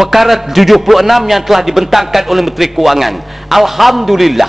perkara 76 yang telah dibentangkan oleh Menteri Kewangan. Alhamdulillah,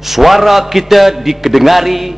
suara kita dikedengari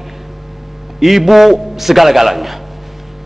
ibu segala-galanya.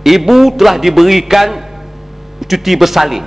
Ibu telah diberikan cuti bersalin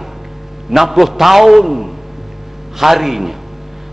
60 tahun harinya.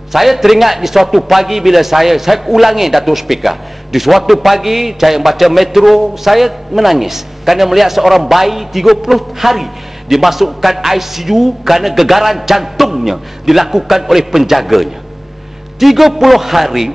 Saya teringat di suatu pagi bila saya saya ulangi Datuk Speaker. Di suatu pagi saya baca metro, saya menangis kerana melihat seorang bayi 30 hari dimasukkan ICU kerana gegaran jantungnya dilakukan oleh penjaganya. 30 hari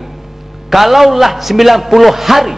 kalaulah 90 hari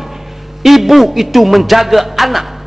ibu itu menjaga anak.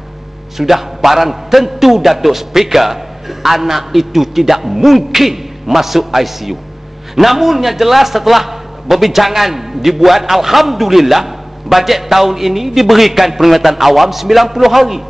Sudah barang tentu Datuk Speaker anak itu tidak mungkin masuk ICU namun yang jelas setelah perbincangan dibuat Alhamdulillah bajet tahun ini diberikan peringatan awam 90 hari.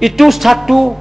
Itu satu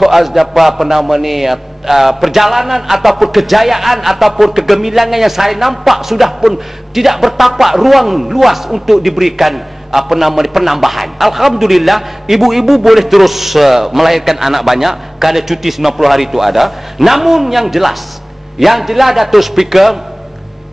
apa, apa nama ni uh, perjalanan ataupun kejayaan ataupun kegemilangan yang saya nampak sudah pun tidak bertapak ruang luas untuk diberikan apa nama penambahan. Alhamdulillah ibu-ibu boleh terus uh, melahirkan anak banyak. Kerana cuti 90 hari itu ada. Namun yang jelas yang jelas Datuk Speaker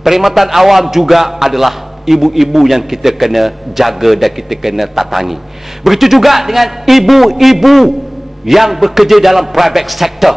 perkhidmatan awam juga adalah ibu-ibu yang kita kena jaga dan kita kena tatangi. Begitu juga dengan ibu-ibu yang bekerja dalam private sector.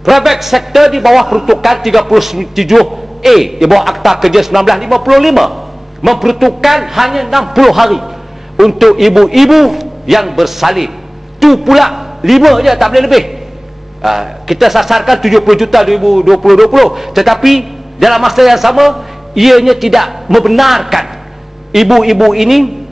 Private sector di bawah peruntukan 37A di bawah Akta Kerja 1955 memperuntukkan hanya 60 hari untuk ibu-ibu yang bersalin. Tu pula 5 je tak boleh lebih. Uh, kita sasarkan 70 juta 2020 tetapi dalam masa yang sama ianya tidak membenarkan ibu-ibu ini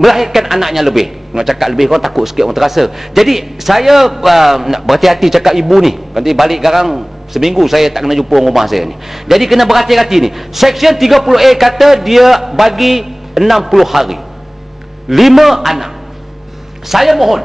melahirkan anaknya lebih. Nak cakap lebih kau takut sikit orang terasa. Jadi saya uh, nak berhati-hati cakap ibu ni. Nanti balik sekarang seminggu saya tak kena jumpa rumah saya ni. Jadi kena berhati-hati ni. Section 30A kata dia bagi 60 hari. 5 anak. Saya mohon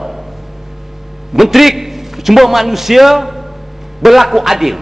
menteri semua manusia berlaku adil.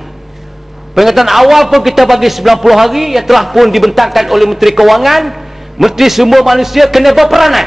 Peringatan awal pun kita bagi 90 hari yang telah pun dibentangkan oleh menteri kewangan menteri semua manusia kena berperanan.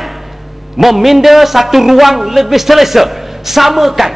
Meminda satu ruang lebih selesa. Samakan.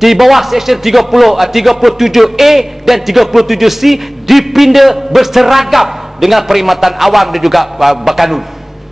Di bawah seksyen 30 37A dan 37C dipinda berseragam dengan perkhidmatan awam dan juga uh, berkanun.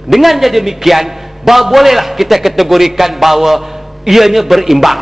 Dengan jadi demikian bolehlah kita kategorikan bahawa ianya berimbang.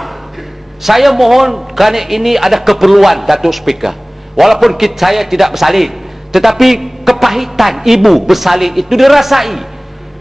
Saya mohon kerana ini ada keperluan Datuk Speaker. Walaupun kita, saya tidak bersalin tetapi kepahitan ibu bersalin itu dirasai.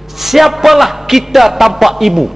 Siapalah kita tanpa ibu?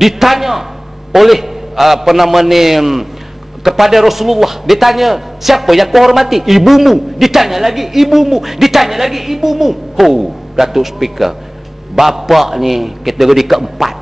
Ditanya oleh apa nama ni kepada Rasulullah. Ditanya siapa yang kau hormati? Ibumu. Ditanya lagi ibumu. Ditanya lagi ibumu. Oh Datuk Speaker. Bapa ni kategori keempat.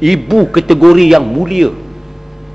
Ibu kategori yang mulia.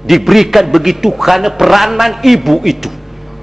Diberikan begitu kerana peranan ibu itu.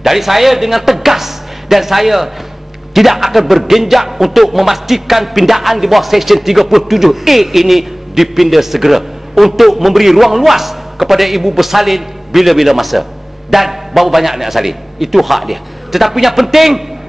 Dari saya dengan tegas. Dan saya tidak akan bergenjak untuk memastikan pindaan di bawah seksyen 37A ini dipindah segera untuk memberi ruang luas kepada ibu bersalin bila-bila masa. Dan berapa banyak nak salin? Itu hak dia. Tetapi yang penting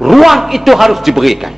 ruang itu harus diberikan.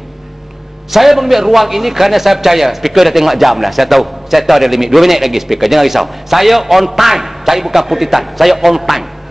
Saya mengambil ruang ini kerana saya percaya speaker dah tengok jam lah saya tahu. Saya tahu ada limit. 2 minit lagi speaker. Jangan risau. Saya on time. Saya bukan putitan. Saya on time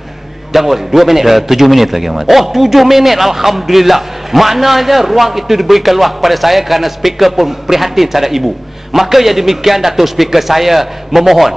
Jangan worry, 2 minit. Dah 7 minit lagi Ahmad. Oh, 7 minit alhamdulillah. Maknanya ruang itu diberikan luas kepada saya kerana speaker pun prihatin terhadap ibu. Maka yang demikian Datuk Speaker saya memohon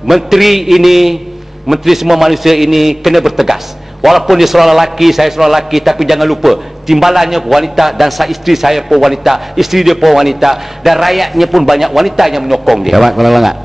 menteri ini, menteri semua manusia ini kena bertegas. Walaupun dia seorang lelaki, saya seorang lelaki tapi jangan lupa timbalannya wanita dan saya isteri saya pun wanita, isteri dia pun wanita dan rakyatnya pun banyak wanita yang menyokong dia. Jawab kalau enggak.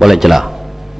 Boleh celah.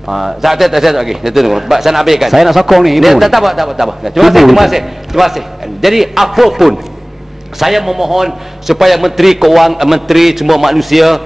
Ah, saya tak saya lagi. Itu tunggu. Sebab saya nak habiskan. Saya nak sokong ni. Dia, tak, tak apa, tak apa, tak apa. Terima kasih, terima kasih. Terima kasih. Jadi apa pun saya memohon supaya menteri keuangan eh, menteri semua manusia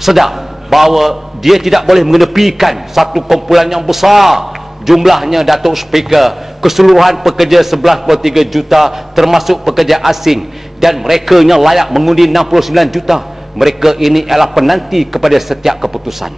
sedar bahawa dia tidak boleh mengenepikan satu kumpulan yang besar jumlahnya Datuk Speaker keseluruhan pekerja 11.3 juta termasuk pekerja asing dan mereka yang layak mengundi 69 juta mereka ini adalah penanti kepada setiap keputusan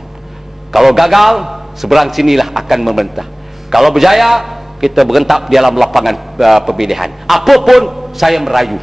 kalau gagal seberang sinilah akan memerintah kalau berjaya kita berentap di dalam lapangan uh, pemilihan apapun saya merayu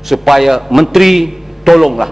supaya menteri tolonglah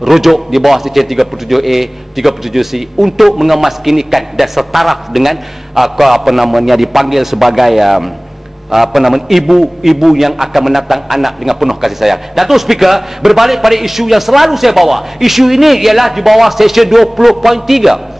rujuk di bawah section 37A 37C untuk mengemaskinikan dan setaraf dengan uh, apa namanya dipanggil sebagai um, apa nama ibu-ibu yang akan menatang anak dengan penuh kasih sayang. Datuk Speaker, berbalik pada isu yang selalu saya bawa. Isu ini ialah di bawah section 20.3.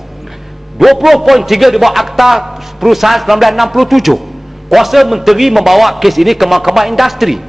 20.3 di bawah Akta Perusahaan 1967. Kuasa menteri membawa kes ini ke Mahkamah Industri.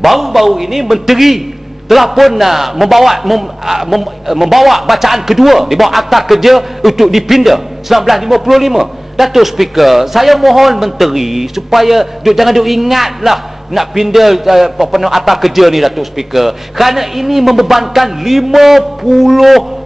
Baru-baru ini menteri telah pun uh, membawa mem, uh, mem, uh, membawa bacaan kedua di bawah Akta Kerja untuk dipinda 1955. Datuk Speaker, saya mohon menteri supaya duk, jangan duk ingatlah nak pindah uh, apa nama atas kerja ni Datuk Speaker. Kerana ini membebankan 50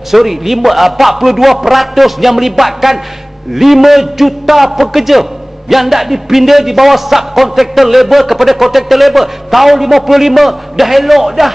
sorry 5 uh, 42% yang melibatkan 5 juta pekerja yang nak dipindah di bawah subcontractor labor kepada contractor labor. Tahun 55 dah elok dah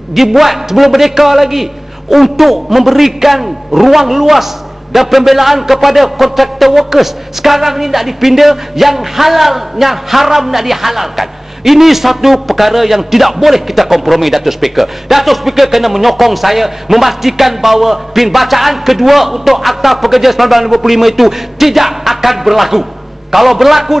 dibuat sebelum merdeka lagi untuk memberikan ruang luas dan pembelaan kepada kontraktor workers sekarang ni nak dipindah yang halal yang haram nak dihalalkan. Ini satu perkara yang tidak boleh kita kompromi Datuk Speaker. Datuk Speaker kena menyokong saya memastikan bahawa pin bacaan kedua untuk Akta Pekerja 1955 itu tidak akan berlaku. Kalau berlaku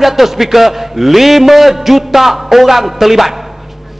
Datuk Speaker 5 juta orang terlibat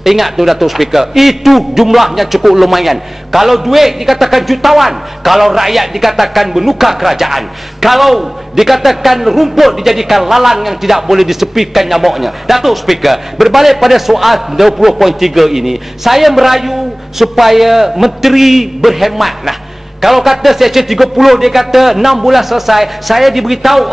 Ingat tu Datuk Speaker. Itu jumlahnya cukup lumayan. Kalau duit dikatakan jutawan Kalau rakyat dikatakan menukar kerajaan Kalau dikatakan rumput dijadikan lalang yang tidak boleh disepikan nyamuknya. Datuk Speaker Berbalik pada soal 20.3 ini Saya merayu supaya menteri berhematlah kalau kata section 30 dia kata 6 bulan selesai Saya diberitahu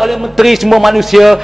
oleh menteri semua manusia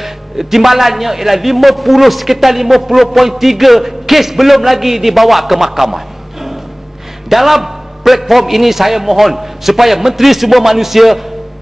timbalannya ialah 50 sekitar 50.3 kes belum lagi dibawa ke mahkamah. Dalam platform ini saya mohon supaya menteri semua manusia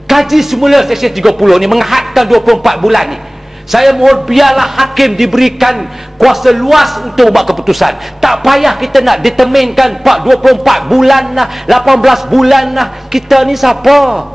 kaji semula seksyen 30 ni menghadkan 24 bulan ni saya mohon biarlah hakim diberikan kuasa luas untuk buat keputusan. Tak payah kita nak determinkan 24 bulan lah 18 bulan lah. Kita ni siapa?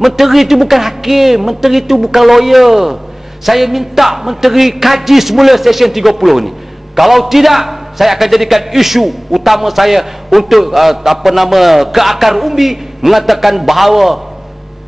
Menteri itu bukan hakim menteri itu bukan lawyer. Saya minta menteri kaji semula session 30 ni. Kalau tidak saya akan jadikan isu utama saya untuk uh, apa nama ke akar umbi mengatakan bahawa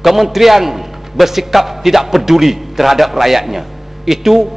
kementerian bersikap tidak peduli terhadap rakyatnya. Itu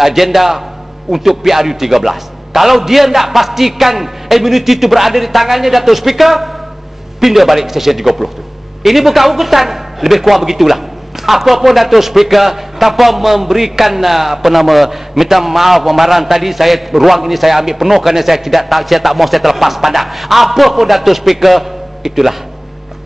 agenda untuk PRU 13 kalau dia nak pastikan immunity itu berada di tangannya Datuk Speaker pindah balik session 30 tu. Ini bukan ugutan lebih kurang begitulah. Apa pun Datuk Speaker tanpa memberikan uh, apa nama minta maaf pemaran tadi saya ruang ini saya ambil penuh kerana saya tidak tak saya tak mau saya terlepas pandang. Apa pun Datuk Speaker itulah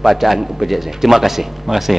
bacaan projek saya. Terima kasih. Terima kasih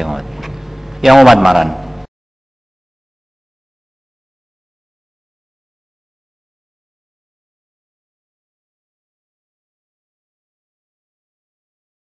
Yang Muhammad Maran